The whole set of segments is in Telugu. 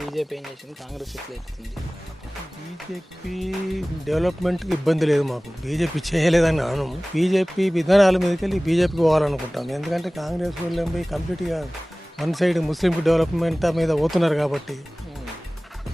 బీజేపీ ఏం చేసింది? కాంగ్రెస్ ఎట్లా బీజేపీ డెవలప్మెంట్కి ఇబ్బంది లేదు మాకు. బీజేపీ చేయలేదని అను బీజేపీ విధానాల మీదకి వెళ్ళి బీజేపీకి పోవాలనుకుంటాం ఎందుకంటే కాంగ్రెస్ వాళ్ళు పోయి కంప్లీట్గా వన్ సైడ్ ముస్లిం డెవలప్మెంట్ మీద పోతున్నారు కాబట్టి.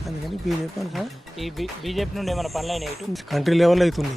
అందుకని బీజేపీ అనుకుంటాం ఈ బీజేపీ నుండి ఏమైనా పనులు అయినాయి కంట్రీ లెవెల్లో అవుతుంది.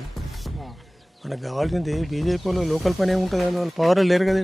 మనకు కావాల్సింది బీజేపీ వాళ్ళు లోకల్ పని ఏముంటుంది అని వాళ్ళు పవర్ లేరు కదా.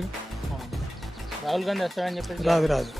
రాహుల్ గాంధీ వస్తాడని చెప్పేసి రాదు రాదు.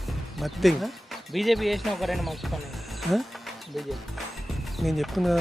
నథింగ్ బీజేపీ చేసిన ఒక రెండు మంచి పనులు బీజేపీ. నేను చెప్తున్నా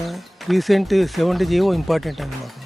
రీసెంట్ సెవెంటీ జీవో ఇంపార్టెంట్ అండి మాకు.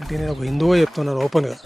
అంటే నేను ఒక హిందువో చెప్తున్నాను ఓపెన్గా.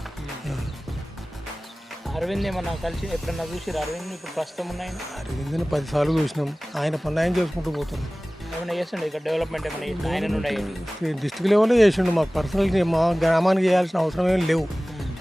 అరవింద్ ఏమన్నా కలిసి ఎప్పుడన్నా చూసిరు అరవింద్ ఇప్పుడు ప్రస్తుతం ఉన్నాయి అరవింద్ని పదిసార్లు చూసినాం. ఆయన పనులు ఆయన చేసుకుంటూ పోతున్నాం ఏమైనా చేస్తుండే? ఇక్కడ డెవలప్మెంట్ ఏమైనా? ఆయన నుండి డిస్టిక్ లెవెల్లో చేసిండు మాకు పర్సనల్ మా గ్రామానికి చేయాల్సిన అవసరం ఏం లేవు.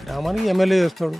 గ్రామానికి ఎమ్మెల్యే చేస్తాడు.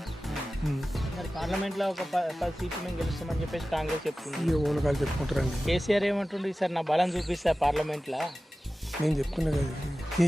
పార్లమెంట్లో ఒక పది సీట్లు మేము గెలుస్తామని చెప్పేసి కాంగ్రెస్ చెప్తుంది. ఓనకాలు చెప్పుకుంటారండి. కేసీఆర్ ఏమంటుండే సార్ నా బలం చూపిస్తా పార్లమెంట్లో. నేను చెప్తున్నా కదా ఈ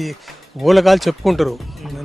చెప్పుకుంటారు.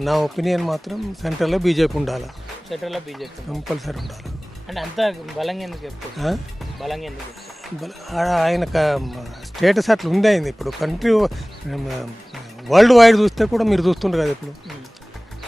నా ఒపీనియన్ మాత్రం సెంట్రల్లో బీజేపీ ఉండాలి? సెంట్రల్లో బీజేపీ. కంపల్సరీ ఉండాలి? అంటే అంత బలంగా ఎందుకు చెప్తారు? బలంగా ఎందుకు ఆయన స్టేటస్ అట్లా ఉంది అయింది ఇప్పుడు. కంట్రీ వరల్డ్ వైడ్ చూస్తే కూడా మీరు చూస్తుంటారు కదా ఇప్పుడు.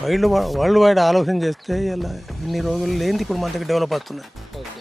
వరల్డ్ వరల్డ్ వైడ్ ఆలోచన చేస్తే ఇలా ఇన్ని రోజులు లేనిది ఇప్పుడు మన దగ్గర డెవలప్ అవుతున్నాయి. ఓకే.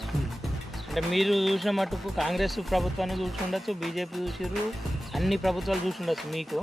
అంటే మీరు చూసిన మటుకు కాంగ్రెస్ ప్రభుత్వాన్ని చూసి ఉండొచ్చు బీజేపీ చూసిర్రు అన్ని ప్రభుత్వాలు చూసి ఉండొచ్చు మీకు.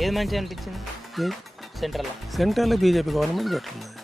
ఏది మంచిగా అనిపించింది? సెంట్రల్లో? సెంట్రల్లో బీజేపీ గవర్నమెంట్ పెట్టున్నది